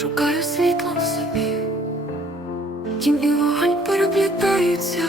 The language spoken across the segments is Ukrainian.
шукаю світло в собі. Тінь і вогонь переплітаються,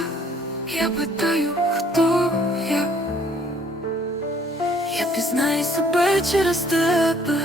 я питаю, хто я. Я пізнаю себе через тебе,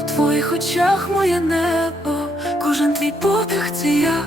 у твоїх очах моє небо, кожен твій подих це я,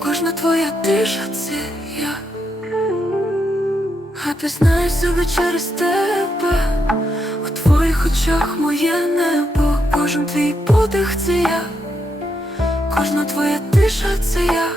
кожна твоя тиша це я. А пізнаю себе через тебе, очах моє небо, кожен твій подих це я, кожна твоя тиша це я.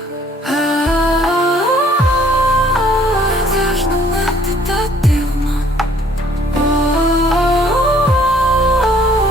Тяжно медитативно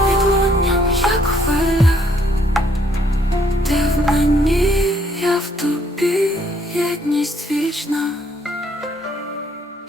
Відлунням, як хвиля. Ти я в тобі, вічна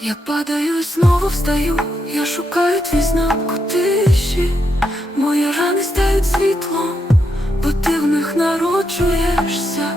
Я падаю і знову встаю, я шукаю твій знак у тиші. Мої рани стають світлом, бо ти в них народжуєшся.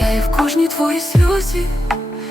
Я є в кожній твоїй сльозі,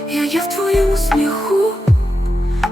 я є в твоєму сміху.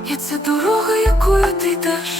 Я це дорога, якою ти йдеш,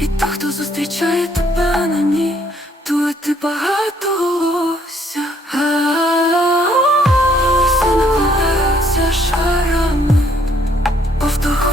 і той, хто зустрічає тебе на ній, тує ти багато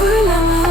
хвилями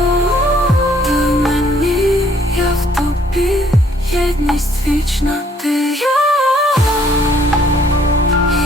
Ти мені, я в тобі, єдність вічна ти я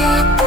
Я ти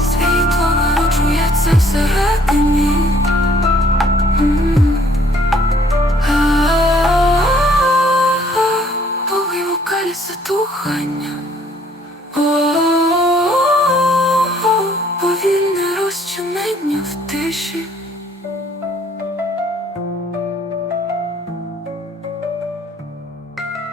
Світло народжується всередині Боги в укалі затухання Повільне розчинення в тиші